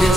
Fake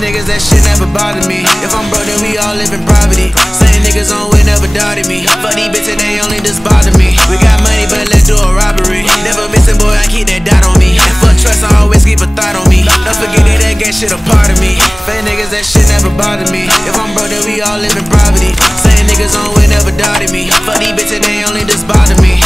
niggas, that shit never bothered me. If I'm broke, then we all live in poverty. Same niggas on with never doubted me. Fuck these bitches, they only just bother me. We got money, but let's do a robbery. Never missing, boy, I keep that dot on me. And fuck trust, I always keep a thought on me. Don't forget that that gang shit a part of me. Fake niggas, that shit never bothered me. If I'm broke, then we all live in poverty. Same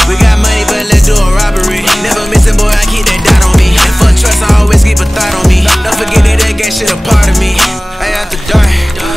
We got money, but let's do a robbery. Never missing, boy, I keep that dot on me. And fuck trust, I always keep a thought on me. Don't forget that that gang shit a part of me. I after dark,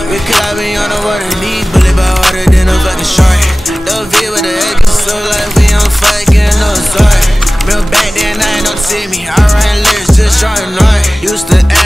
we be on the water, these bullet by harder than a fucking shark. The V with the egg, so like we on fucking no sorry. Real back then, I ain't no see me. I write lyrics just short and. Used to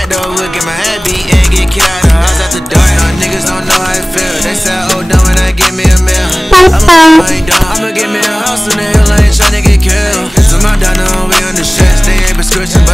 I'ma, give me a house in the hill, I ain't tryna get killed. So my down we on the stress. They ain't prescription, but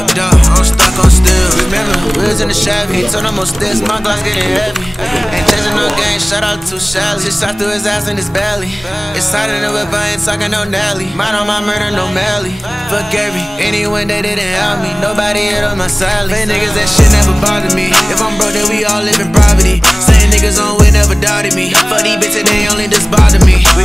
fucked up, I'm stuck on still. Remember, we was in the Chevy, told them most oh, this, my glass getting heavy. Ain't changing no game, shout out to Shelly. Just shot through his ass in his belly. It's in the whip, I ain't talking no Nelly. Mind on my murder, no Melly. Fuck Gary, anyone they didn't help me. Nobody hit on my salary. Fake niggas, that shit never bothered me. If I'm broke, then we all live in poverty. Same niggas on way never doubted me. Fuck these bitches, they only just bother me. We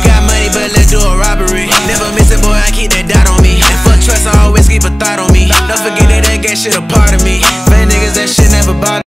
got money, but let's do a robbery. Shit a part of me. Fake niggas, that shit never bothered